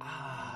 아.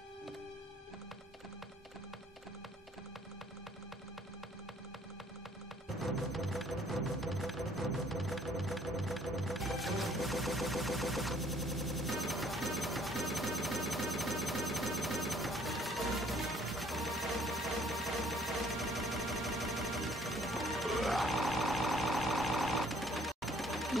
good.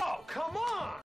Oh, come on!